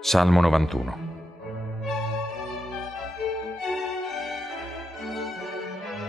Salmo 91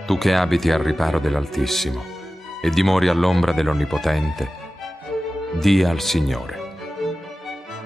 Tu che abiti al riparo dell'Altissimo e dimori all'ombra dell'Onnipotente, di al Signore,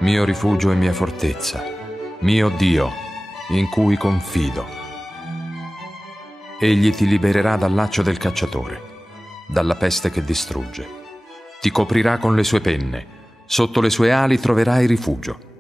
mio rifugio e mia fortezza, mio Dio, in cui confido. Egli ti libererà dal laccio del cacciatore, dalla peste che distrugge. Ti coprirà con le sue penne, sotto le sue ali troverai rifugio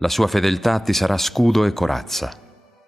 la sua fedeltà ti sarà scudo e corazza.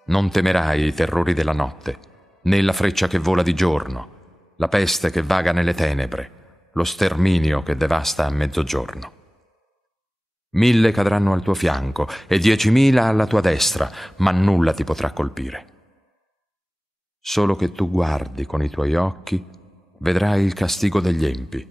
Non temerai i terrori della notte, né la freccia che vola di giorno, la peste che vaga nelle tenebre, lo sterminio che devasta a mezzogiorno. Mille cadranno al tuo fianco e diecimila alla tua destra, ma nulla ti potrà colpire. Solo che tu guardi con i tuoi occhi, vedrai il castigo degli empi,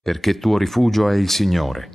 perché tuo rifugio è il Signore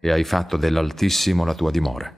e hai fatto dell'Altissimo la tua dimora.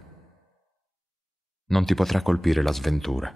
Non ti potrà colpire la sventura,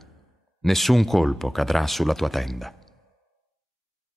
nessun colpo cadrà sulla tua tenda.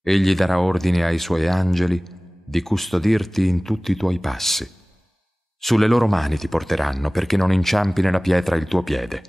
Egli darà ordine ai suoi angeli di custodirti in tutti i tuoi passi. Sulle loro mani ti porteranno perché non inciampi nella pietra il tuo piede.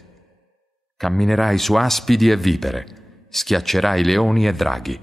Camminerai su aspidi e vipere, schiaccerai leoni e draghi.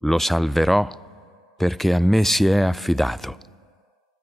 Lo salverò perché a me si è affidato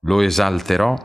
lo esalterò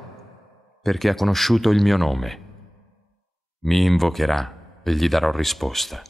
perché ha conosciuto il mio nome. Mi invocherà e gli darò risposta.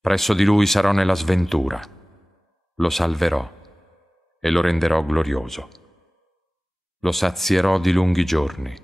Presso di lui sarò nella sventura. Lo salverò e lo renderò glorioso. Lo sazierò di lunghi giorni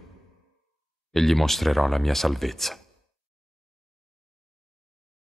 e gli mostrerò la mia salvezza.